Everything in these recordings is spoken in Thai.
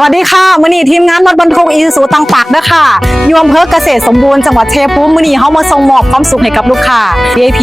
สวัสดีค่ะมือนีทีมงานรถบรรทุกอีซูตังปักนะคะยู่อำเภอเกษตรสมบูรณ์จังหวัดเชียภูมิมือนีเฮามาส่งมอบความสุขให้กับลูกค้า VIP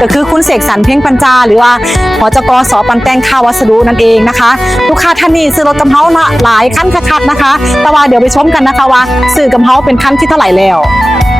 ก็คือคุณเสกสรรเพ่งปัญจา หรือว่าหอจกสปันแตงข้าวัสดุนั่นเองนะคะ ลูกค้าท่านนี้ซื้อรถกำเฮานะหลายขั้นคักๆนะคะ แต่ว่าเดี๋ยวไปชมกันนะคะว่าซื้อกำเฮาเป็นขั้นที่เท่าไหร่แล้ว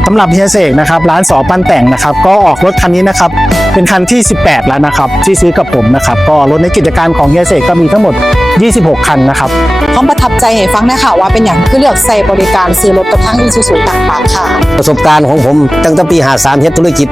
สำหรับเฮียเสกนะครับร้านสอปั้นแต่งนะครับ ก็ออกรถคันนี้นะครับ เป็นคันที่ 18 แล้วนะครับ ที่ซื้อกับผมนะครับ ก็รถในกิจการของเฮียเสกก็มีทั้งหมด 26 คันนะครับพร้อมประทับใจให้ฟังนะคะว่าเป็นอย่างคือเลือกใส่บริการซื้อรถกับทางอีซูซูต่างปากค่ะ ประสบการณ์ของผมตั้งแต่ปี53เฮ็ดธุรกิจ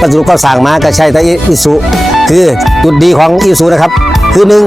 ประจุก็สั่งมาก็ใช้แต่อิสุคือจุดดีของอิสุนะครับ คือหนึ่ง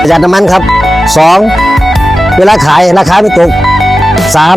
ประหยัดน้ำมันครับสองเวลาขายราคาไม่ตกสาม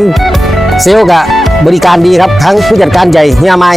เซลล์กับ บริการดีครับทั้งผู้จัดการใหญ่เฮียไม้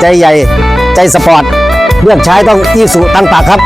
ใจใหญ่ ใจสปอร์ตเลือกใช้ต้องอิสุตั้งปากครับ